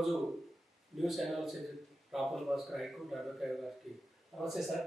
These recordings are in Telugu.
ఈరోజు news analysis Rahul Bhaskar high court advocate గారికి నమస్తే సార్.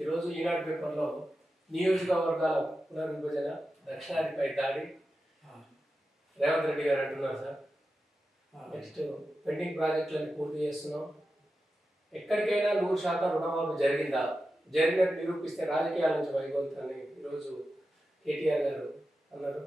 ఈరోజు ఈనాడు పేపర్లో నియోజకవర్గాల పునర్విభజన దక్షిణాదిపై దాడి. రేవంత్ రెడ్డి గారు అంటున్నారు సార్. నెక్స్ట్ పెండింగ్ ప్రాజెక్టులను పూర్తి చేస్తున్నాం. ఎక్కడికైనా నూరు శాతం రుణమాఫీ జరిగిందా? జరిగినట్టు నిరూపిస్తే రాజకీయాల నుంచి వైగొలుతానని ఈరోజు కేటీఆర్ గారు అన్నారు.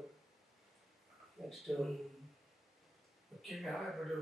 నెక్స్ట్ ముఖ్యంగా ఇప్పుడు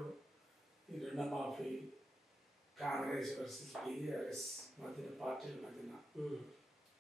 ఈ రుణమాఫీ కాంగ్రెస్ వర్సెస్ బీఆర్ఎస్ మధ్యన పార్టీల మధ్యన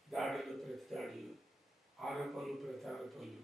దాడులు ప్రతి దాడులు ఆరోపణలు ప్రతి ఆరోపణలు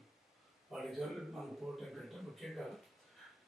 వాటి జోలికి మనం పోవటం కంటే ముఖ్యంగా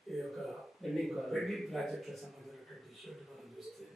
ఈ యొక్క పెండింగ్ పెండింగ్ ప్రాజెక్టులకు సంబంధించినటువంటి ఇష్యూ మనం చూస్తే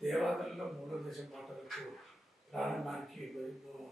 దేవాలయంలో మూడో దశ మాటలకు ప్రారంభానికి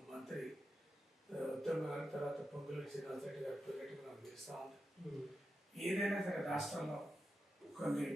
మంత్రి ఉత్తమ్ గారి తర్వాత పొంగుల శ్రీనివాస రెడ్డి గారు పోయినట్టు మనకు తెలుస్తూ ఉంది. ఏదైనా సరే రాష్ట్రంలో కొన్ని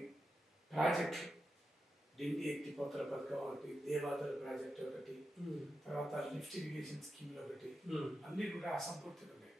ప్రాజెక్టులు. డిండి ఎత్తిపోతల పథకం ఒకటి దేవాదుల ప్రాజెక్ట్ ఒకటి తర్వాత లిఫ్ట్ ఇరిగేషన్ స్కీమ్లు ఒకటి. అన్నీ కూడా అసంపూర్తిగా ఉన్నాయి.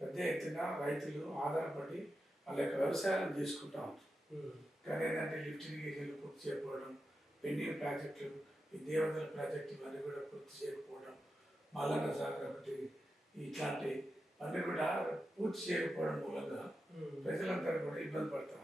పెద్ద ఎత్తున రైతులు ఆధారపడి వాళ్ళ యొక్క వ్యవసాయాలను చేసుకుంటా ఉంటారు కానీ ఏంటంటే లిఫ్ట్ ఇరిగేషన్లు పూర్తి చేయకపోవడం పెండింగ్ ప్రాజెక్టులు ఈ దేవతల ప్రాజెక్టు ఇవన్నీ కూడా పూర్తి చేయకపోవడం మల్లన్న సాగర్ ఒకటి ఇట్లాంటి అన్నీ కూడా పూర్తి చేయకపోవడం మూలంగా ప్రజలందరూ కూడా ఇబ్బంది పడతా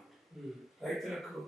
రైతులకు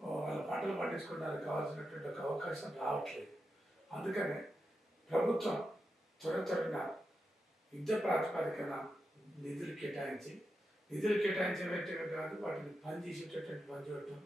వాళ్ళ పంటలు పండించుకోవడానికి కావాల్సినటువంటి ఒక అవకాశం రావట్లేదు. అందుకనే ప్రభుత్వం త్వర త్వరగా యుద్ధ ప్రాతిపదికన నిధులు కేటాయించి నిధులు కేటాయించే వ్యక్తిగా కాదు వాటిని పని చేసేటటువంటి పని చేయటం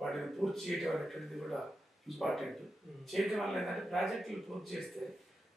వాటిని పూర్తి చేయటం అనేటువంటిది కూడా ఇంపార్టెంట్. చేయటం వల్ల ఏంటంటే ప్రాజెక్టులు పూర్తి చేస్తే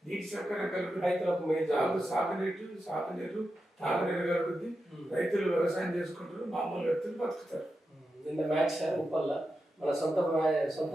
నీటి సౌకర్యం కలుగుతుంది. రైతులకు సాగు సాగునీరు సాగునీరు తాగునీరు కలుగుద్ది రైతులు వ్యవసాయం చేసుకుంటారు మామూలు వ్యక్తులు బతుకుతారు. నిన్న మ్యాచ్ ఉప్పల్ల. మన సొంత సొంత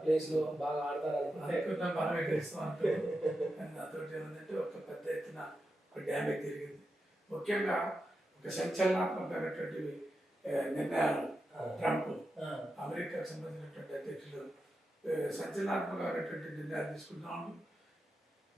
ప్లేస్లో బాగా ఆడతారు అనుకున్నా మనమే గెలుస్తాం అంటే నాతో ఏమందంటే ఒక పెద్ద ఎత్తున ఒక డ్యామేజ్ జరిగింది ముఖ్యంగా ఒక సంచలనాత్మకమైనటువంటి నిర్ణయాలు ట్రంప్ అమెరికాకు సంబంధించినటువంటి అధ్యక్షులు సంచలనాత్మకమైనటువంటి నిర్ణయాలు తీసుకుంటాము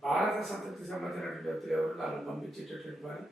భారత సంతతికి సంబంధించినటువంటి వ్యక్తులు ఎవరు? వాళ్ళని పంపించేటటువంటి వారు.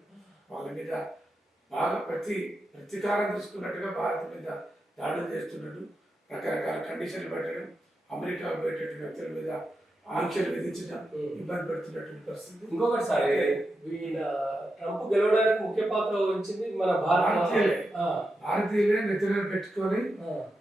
వాళ్ళ మీద బాగా ప్రతి ప్రతీకారం తీసుకున్నట్టుగా భారత్ మీద దాడులు చేస్తున్నాడు రకరకాల కండిషన్లు పెట్టడం అమెరికా పోయేటటువంటి వ్యక్తుల మీద ఆంక్షలు విధించడం. ఇబ్బంది పెడుతున్నటువంటి పరిస్థితి. ఇంకొకటి సార్ ఈయన ట్రంప్ గెలవడానికి ముఖ్య పాత్ర వహించింది మన భారత భారతీయులే. భారతీయులే నెత్తిన పెట్టుకొని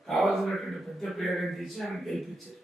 కావాల్సినటువంటి పెద్ద ప్రయోగం చేసి ఆయన గెలిపించారు.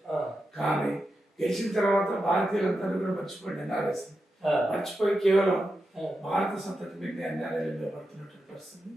కానీ గెలిచిన తర్వాత భారతీయులందరూ కూడా మర్చిపోయింది ఎన్ఆర్ఎస్ ఆ, మర్చిపోయి కేవలం భారత సంతతి మీద ఎన్ఆర్ఐలో పడుతున్నటువంటి పరిస్థితి.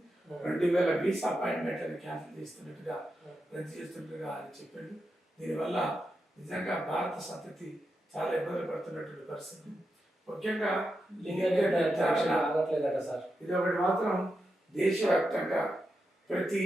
రెండు వేల వీసా అపాయింట్మెంట్ అని క్యాన్సిల్ చేస్తున్నట్టుగా రద్దు చేస్తున్నట్టుగా ఆయన చెప్పాడు. దీనివల్ల నిజంగా భారత సంతతి చాలా ఇబ్బంది పడుతున్నటువంటి పరిస్థితి. ముఖ్యంగా ఇది ఒకటి మాత్రం దేశవ్యాప్తంగా ప్రతి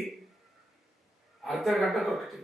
అర్ధ గంటకు ఒకటి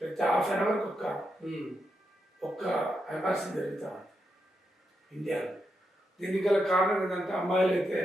ప్రతి హాఫ్ అన్ అవర్కి ఒక్క ఒక్క అబార్షన్ జరుగుతూ ఉంది. ఇండియాలో. దీనికి గల కారణం ఏంటంటే అమ్మాయిలు అయితే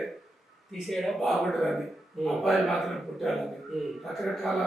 తీసేయడం బాగుంటుందని అబ్బాయిలు మాత్రం పుట్టాలని. రకరకాల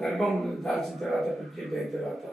గర్భం దాల్చిన తర్వాత ప్రెగ్నెంట్ అయిన తర్వాత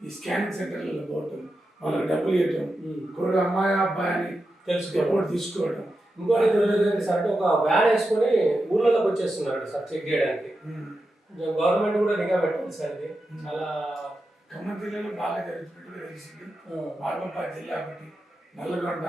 ఈ స్కానింగ్ సెంటర్లలో పోవటం వాళ్ళకి డబ్బులు ఇవ్వటం. కూడా అమ్మాయి అబ్బాయి అని తెలుసుకోవడం తీసుకోవడం. ఇంకోటి తెలియదు సార్ అంటే ఒక వ్యాన్ వేసుకొని ఊళ్ళలోకి వచ్చేస్తున్నారు సార్ చెక్ చేయడానికి. గవర్నమెంట్ కూడా నిఘా పెట్టాలి సార్ ఇది. చాలా ఖమ్మం జిల్లాలో బాగా జరుగుతున్నట్టుగా తెలిసింది. జిల్లా ఒకటి నల్లగొండ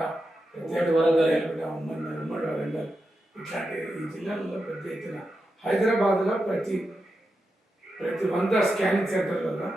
ఉమ్మడి వరంగల్. కూడా ఉమ్మడి ఉమ్మడి వరంగల్ ఇట్లాంటి ఈ జిల్లాలలో పెద్ద ఎత్తున హైదరాబాద్లో ప్రతి ప్రతి వంద స్కానింగ్ సెంటర్లలో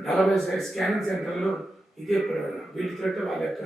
నలభై స్కానింగ్ సెంటర్లు ఇదే ప్రయోగం వీటితో వాళ్ళ యొక్క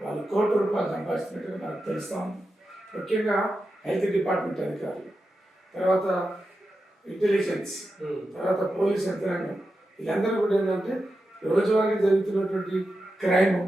వాళ్ళు కోటి రూపాయలు సంపాదిస్తున్నట్టుగా మనకు తెలుస్తా ఉంది. ముఖ్యంగా హెల్త్ డిపార్ట్మెంట్ అధికారులు తర్వాత ఇంటెలిజెన్స్ తర్వాత పోలీస్ యంత్రాంగం వీళ్ళందరూ కూడా ఏంటంటే రోజువారీ జరుగుతున్నటువంటి క్రైమ్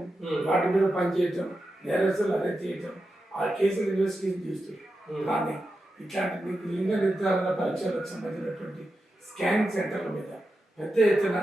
వాటి మీద పనిచేయటం నేరస్తులు అరెస్ట్ చేయటం ఆ కేసులు ఇన్వెస్టిగేషన్ చేస్తారు ఉమ్. కానీ ఇట్లాంటి మీకు లింగ నిర్ధారణ పరీక్షలకు సంబంధించినటువంటి స్కానింగ్ సెంటర్ల మీద పెద్ద ఎత్తున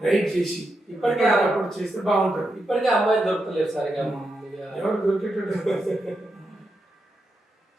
రైడ్ చేసి ఇప్పటికే అప్పుడు చేస్తే బాగుంటుంది. ఇప్పటికే అమ్మాయి దొరుకుతలేదు సార్ ఇక. ఇక ఎవరు దొరికేటటువంటి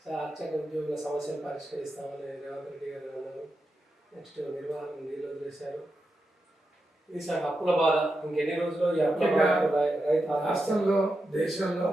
సార్ అర్చక ఉద్యోగుల సమస్యలు పరిష్కరిస్తామని రేవంత్ రెడ్డి గారు అన్నారు. నెక్స్ట్ నిర్వహణ నీళ్ళు వదిలేశారు. ఇది సార్ అప్పుల బాధ ఇంకెన్ని రోజులు. రాష్ట్రంలో దేశంలో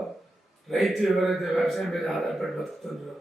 రైతు ఎవరైతే వ్యవసాయం మీద ఆధారపడి బతుకుతుండ్రో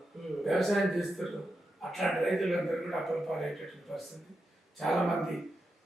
వ్యవసాయం చేస్తారు అట్లాంటి రైతులందరూ కూడా అప్పుల పాలయ్యేటటువంటి పరిస్థితి. చాలామంది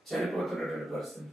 చనిపోతున్నటువంటి పరిస్థితి.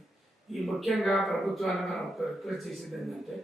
ఈ ముఖ్యంగా ప్రభుత్వాన్ని మనం ఒక రిక్వెస్ట్ చేసేది ఏంటంటే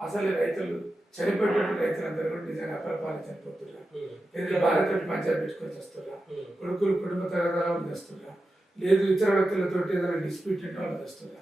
అసలు రైతులు చనిపోయేటువంటి రైతులందరూ కూడా నిజంగా అపరపాలు చనిపోతున్నారు భార్యతో పంచాయతీ పెట్టుకొని వస్తున్నా కొడుకులు కుటుంబ తరగతి చేస్తున్నా లేదు ఇతర వ్యక్తులతో ఏదైనా డిస్ప్యూట్ వాళ్ళు చేస్తున్నా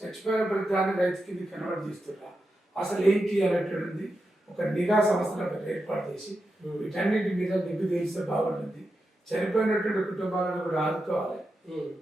చచ్చిపోయిన ప్రతిదాన్ని రైతు కింద కన్వర్ట్ చేస్తున్నా. అసలు ఏంటి అనేటువంటిది ఒక నిఘా సంస్థను ఒకటి ఏర్పాటు చేసి వీటన్నిటి మీద నిగ్గు తెలిస్తే బాగుంటుంది. చనిపోయినటువంటి కుటుంబాలను కూడా ఆదుకోవాలి.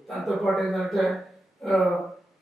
దాంతో పాటు ఏంటంటే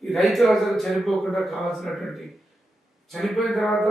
ఈ రైతు అసలు చనిపోకుండా కావాల్సినటువంటి చనిపోయిన తర్వాత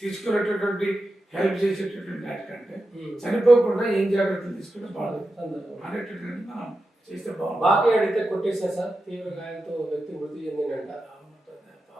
తీసుకునేటటువంటి హెల్ప్ చేసేటటువంటి వాటికంటే చనిపోకుండా ఏం జాగ్రత్తలు తీసుకుంటే బాగుంటుంది. అనేటటువంటి మనం చేస్తే బాకీ అడిగితే కొట్టేశారు సార్. తీవ్ర గాయంతో వ్యక్తి మృతి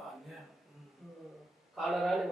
అన్యాయం. కాలరాని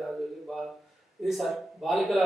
రాజు ఇది బా ఇది సార్ బాలికల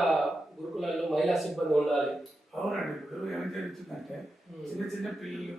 గురుకులాల్లో మహిళా సిబ్బంది ఉండాలి. అవునండి ఇప్పుడు ఏం జరుగుతుందంటే చిన్న చిన్న పిల్లలు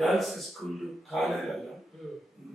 గర్ల్స్ స్కూళ్ళు కాలేజీలలో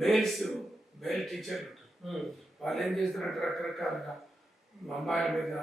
మేల్స్ మేల్ టీచర్లు ఉంటారు. వాళ్ళు ఏం చేస్తున్నట్టు రకరకాలుగా అమ్మాయిల మీద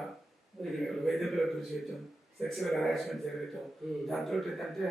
వేదికలకు గురి చేయటం సెక్సువల్ హరాస్మెంట్ జరగటం. దాంతో ఏంటంటే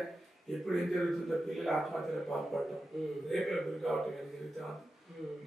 ఎప్పుడు ఏం జరుగుతుందో పిల్లలు ఆత్మహత్యలు పాల్పడటం. రేపుల గురి కావటం అనేది జరుగుతూ ఉంది.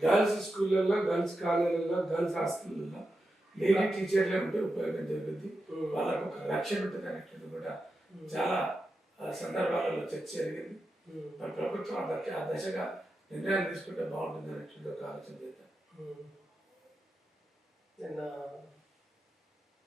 గర్ల్స్ స్కూళ్ళల్లో గర్ల్స్ కాలేజీలలో గర్ల్స్ హాస్టల్లో లేడీ టీచర్లే ఉంటే ఉపయోగం జరుగుతుంది వాళ్ళకు ఒక రక్షణ ఉంటుంది అనేటువంటి కూడా చాలా సందర్భాలలో చర్చ జరిగింది. మరి ప్రభుత్వం ఆ దశ ఆ దశగా నిర్ణయాలు తీసుకుంటే బాగుంటుంది అనేటువంటి ఒక ఆలోచన చేద్దాం. నిన్న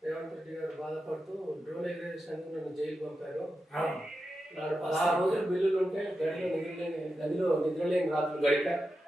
రేవంత్ రెడ్డి గారు బాధపడుతూ డ్రోన్ ఎగరేసినందుకు నన్ను జైలు పంపారు. నాడు పదహారు రోజులు బిల్లులు ఉంటే గడిలో నిద్రలేని గదిలో నిద్రలేని రాత్రులు గడిప.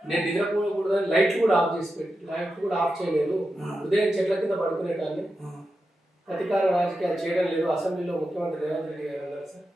నేను నిద్రపోకూడదని లైట్లు కూడా ఆఫ్ చేసి పెట్టి లైట్లు కూడా ఆఫ్ చేయలేదు. ఉదయం చెట్ల కింద పడుకునేటాన్ని ప్రతీకార రాజకీయాలు చేయడం లేదు. అసెంబ్లీలో ముఖ్యమంత్రి రేవంత్ రెడ్డి గారు అన్నారు సార్.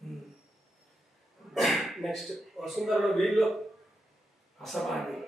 నెక్స్ట్ వసుంధరలో వీళ్ళు అసమాన్యం.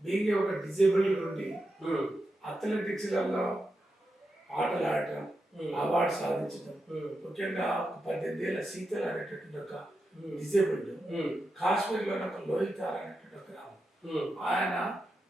బీయింగ్ ఒక డిజేబుల్డ్ నుండి అథ్లెటిక్స్లలో ఆటలు ఆడటం అవార్డు సాధించడం ముఖ్యంగా ఒక పద్దెనిమిది ఏళ్ళ శీతల అనేటటువంటి ఒక డిజేబుల్డ్. కాశ్మీర్లో ఒక లోహితార్ అనేటువంటి ఒక గ్రామం. ఆయన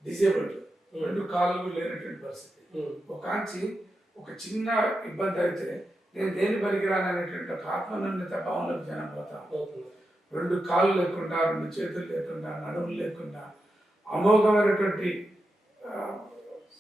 డిజేబుల్డ్. రెండు కాళ్ళు లేనటువంటి పరిస్థితి. ఒక కాంచి ఒక చిన్న ఇబ్బంది అయితే నేను దేని పనికిరాను అనేటువంటి ఒక ఆత్మనిర్ణిత భావనలోకి జనం పోతా. రెండు కాళ్ళు లేకుండా రెండు చేతులు లేకుండా నడుములు లేకుండా అమోఘమైనటువంటి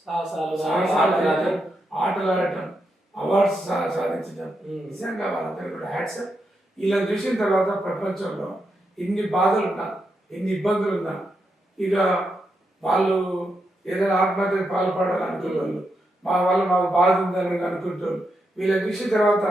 సాహసాలు సాహసాలు చేయటం, ఆటలు ఆడటం. అవార్డ్స్ సా- సాధించడం. నిజంగా వాళ్ళందరూ కూడా హ్యాట్సప్ ఇలా చూసిన తర్వాత ప్రపంచంలో ఎన్ని బాధలు ఉన్నా ఎన్ని ఇబ్బందులు ఉన్నా ఇక వాళ్ళు ఏదైనా ఆత్మహత్యకు పాల్పడాలనుకునే వాళ్ళు మా వాళ్ళు మాకు బాధ ఉందని అనుకుంటారు వీళ్ళని చూసిన తర్వాత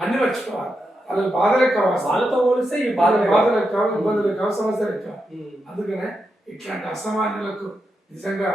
అన్ని మర్చిపోవాలి. వాళ్ళకి బాధలే కావాలి వాళ్ళతో పోలిస్తే ఈ బాధ బాధలకు కావు ఇబ్బందులకు కావు సమస్యలకు కావు అందుకనే ఇట్లాంటి అసమాన్యులకు నిజంగా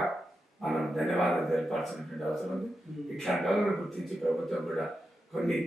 మనం ధన్యవాదాలు తెలపాల్సినటువంటి అవసరం ఉంది. ఇట్లాంటి వాళ్ళని గుర్తించి ప్రభుత్వం కూడా కొన్ని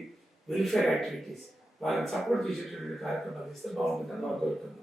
వెల్ఫేర్ యాక్టివిటీస్ వాళ్ళని సపోర్ట్ చేసేటటువంటి కార్యక్రమాలు ఇస్తే బాగుంటుందని మనం కోరుతున్నాం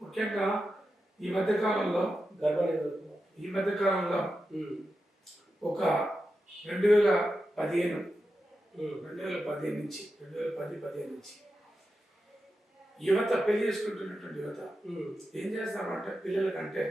ముఖ్యంగా ఈ మధ్య కాలంలో ఈ మధ్య కాలంలో ఒక రెండు వేల పదిహేను రెండు వేల పదిహేను నుంచి రెండు వేల పది పదిహేను నుంచి యువత పెళ్ళి చేసుకుంటున్నటువంటి యువత ఏం చేస్తామంటే పిల్లల కంటే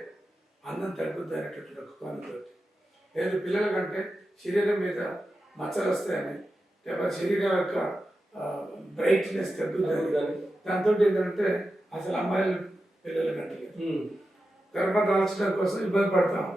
అందం తగ్గుద్ది అనేటటువంటి ఒక పనితో లేదు పిల్లల కంటే శరీరం మీద మచ్చలు వస్తాయని లేకపోతే శరీరం యొక్క బ్రైట్నెస్ తగ్గుద్దని. దాంతో ఏంటంటే అసలు అమ్మాయిలు పిల్లల కంటే లేదు గర్భం దాల్చడం కోసం ఇబ్బంది పడతాం.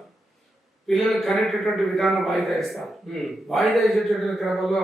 పిల్లలు కనేటటువంటి విధానం వాయిదా ఇస్తాం వాయిదా ఇచ్చేటటువంటి క్రమంలో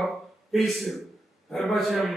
పిల్స్ గర్భాశయం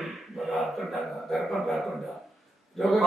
రాకుండా గర్భం రాకుండా రోగం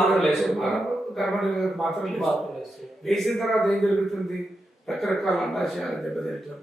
మాత్రలు వేసుకో- గర్భం మాత్రం వేసిన తర్వాత ఏం జరుగుతుంది? రకరకాల అండాశయాలు దెబ్బతింటాం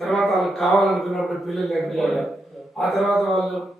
తర్వాత వాళ్ళు కావాలనుకున్నప్పుడు పిల్లలు లేకపోవడం. ఆ తర్వాత వాళ్ళు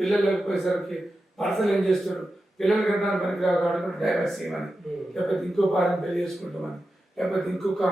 పిల్లలు లేకపోయేసరికి భర్తలు ఏం చేస్తారు? పిల్లలు కన్నా పనికిరావు కాబట్టి డైవర్స్ చేయమని. లేకపోతే ఇంకో భార్యను పెళ్ళి చేసుకుంటామని. లేకపోతే ఇంకొక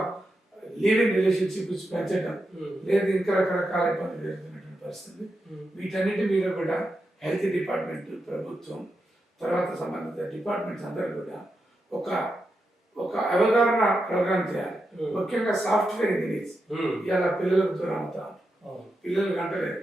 లివింగ్ రిలేషన్షిప్ పెంచడం. లేదు ఇంకా రకరకాల ఇబ్బందులు జరుగుతున్నటువంటి పరిస్థితి. వీటన్నిటి మీద కూడా హెల్త్ డిపార్ట్మెంట్ ప్రభుత్వం తర్వాత సంబంధిత డిపార్ట్మెంట్స్ అందరూ కూడా ఒక ఒక అవగాహన ప్రోగ్రామ్ చేయాలి. ముఖ్యంగా సాఫ్ట్వేర్ ఇంజనీర్స్ ఇవాళ పిల్లలకు దూరం అవుతారు పిల్లలు గంటలేదు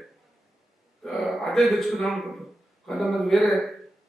ఆ, అదే తెచ్చుకుందాం అనుకుంటారు కొంతమంది వేరే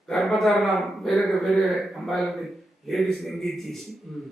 గర్భధారణ వేరే వేరే అమ్మాయిలని లేడీస్ని ఎంగేజ్ చేసి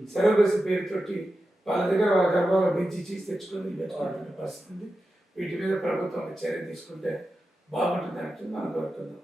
సెలబ్రసీ పేరుతోటి వాళ్ళ దగ్గర వాళ్ళ గర్భాలు పెంచి చేసి తెచ్చుకొని పెట్టుకునే పరిస్థితి ఉంది. వీటి మీద ప్రభుత్వం చర్య తీసుకుంటే బాగుంటుంది అంటే మనం కోరుకుందాం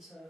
సార్.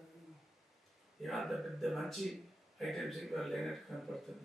ఏమంత పెద్ద మంచి ఐటమ్స్ ఇక్కడ లేనట్టు కనపడుతుంది.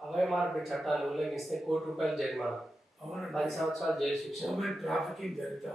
అవయ మార్పిడి చట్టాలు ఉల్లంఘిస్తే కోటి రూపాయలు జరిమానా అవునండి. పది సంవత్సరాలు జైలు శిక్ష. హ్యూమన్ ట్రాఫికింగ్ జరుగుతా.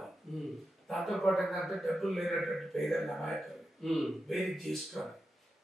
దాంతో పాటు ఏంటంటే డబ్బులు లేనటువంటి పేదల అమాయకులు ఉమ్. వేదిక చేసుకోవాలి.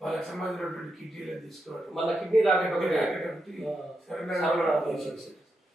వాళ్ళకి సంబంధించినటువంటి కిడ్నీలు తీసుకోవడం మన కిడ్నీ.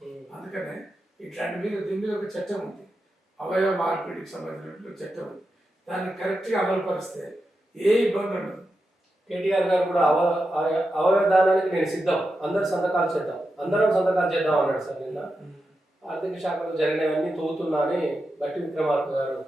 ఉమ్. అందుకనే ఇట్లాంటి మీద దీని మీద ఒక చట్టం ఉంది. అవయవ మార్పిడికి సంబంధించినటువంటి చట్టం ఉంది. దాన్ని కరెక్ట్గా అమలు పరిస్తే ఏ ఇబ్బంది ఉండదు. కేటీఆర్ గారు కూడా అవ అవ- అవయవదానానికి నేను సిద్ధం. అందరు సంతకాలు చేద్దాం. అందరం సంతకాలు చేద్దాం అన్నాడు సార్ నిన్న. ఆర్థిక శాఖలో జరిగినవన్నీ తోగుతున్నా అని బట్టి విక్రమార్క గారు.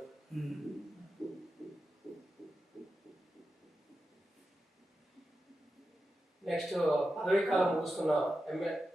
నెక్స్ట్ పదవీ కాలం ముగుస్తున్న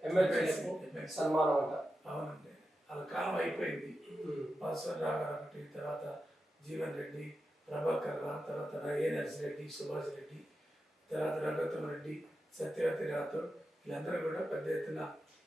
ఎమ్మెల్యేలకు సన్మానం అంట. వాళ్ళ కాలం అయిపోయింది గారు ఒకటి తర్వాత జీవన్ రెడ్డి ప్రభాకర్ రావు తర్వాత ఏ నర్సిరెడ్డి సుభాష్ రెడ్డి తర్వాత రఘుత్తం రెడ్డి సత్యవతి రాథోడ్ వీళ్ళందరూ కూడా పెద్ద ఎత్తున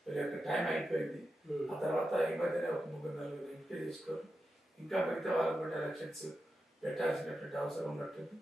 వీళ్ళ యొక్క టైం అయిపోయింది. ఆ తర్వాత ఈ మధ్యనే ఒక ముగ్గురు నలుగురు ఎంపీ తీసుకోరు ఇంకా మిగతా వాళ్ళకు కూడా ఎలక్షన్స్ పెట్టాల్సినటువంటి అవసరం ఉన్నట్టుంది.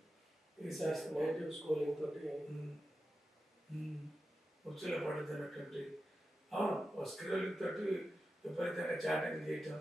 నేటివ్ స్కూలింగ్ తోటి. ఉచ్చులో పడుతున్నటువంటి అవును స్క్రీన్ తోటి విపరీతంగా చాటింగ్ చేయటం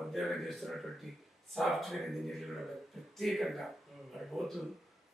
ఉద్యోగం చేస్తున్నటువంటి సాఫ్ట్వేర్ ఇంజనీర్లు కూడా ప్రత్యేకంగా ఉమ్. అక్కడ పోతూ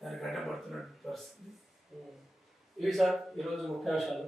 దానికి అడ్డపడుతున్నటువంటి పరిస్థితి ఉమ్. ఇవి సార్ ఈరోజు ముఖ్యాంశాలు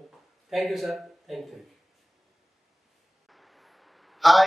thank you sir thank you Hi,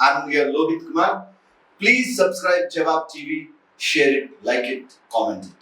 I'm your Lohit Kumar. Please subscribe Jawab TV, share it, like it, comment it.